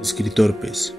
Escritor Pez.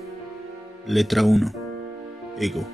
Letra 1. Ego.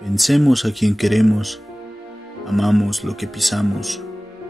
Pensemos a quien queremos, amamos lo que pisamos,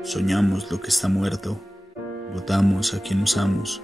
soñamos lo que está muerto, votamos a quien usamos.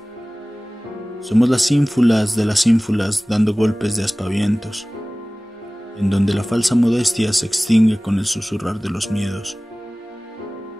Somos las ínfulas de las ínfulas dando golpes de aspavientos, en donde la falsa modestia se extingue con el susurrar de los miedos.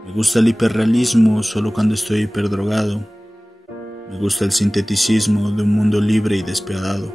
Me gusta el hiperrealismo solo cuando estoy hiperdrogado me gusta el sinteticismo de un mundo libre y despiadado.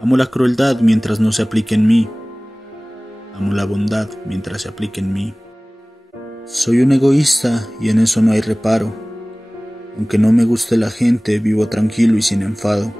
Amo la crueldad mientras no se aplique en mí. Amo la bondad mientras se aplique en mí. Soy un egoísta y en eso no hay reparo. Aunque no me guste la gente, vivo tranquilo y sin enfado.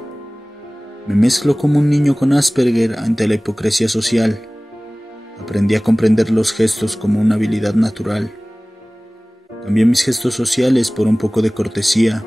Me mezclo como un niño con Asperger ante la hipocresía social. Aprendí a comprender los gestos como una habilidad natural. Cambié mis gestos sociales por un poco de cortesía,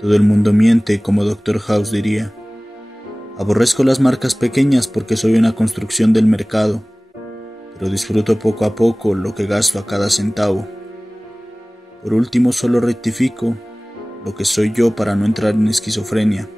todo el mundo miente, como Dr. House diría. Aborrezco las marcas pequeñas porque soy una construcción del mercado, pero disfruto poco a poco lo que gasto a cada centavo. Por último, solo rectifico lo que soy yo para no entrar en esquizofrenia.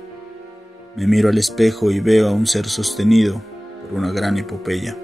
Me miro al espejo y veo a un ser sostenido por una gran epopeya.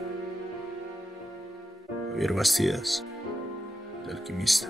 Javier Bastidas, el alquimista.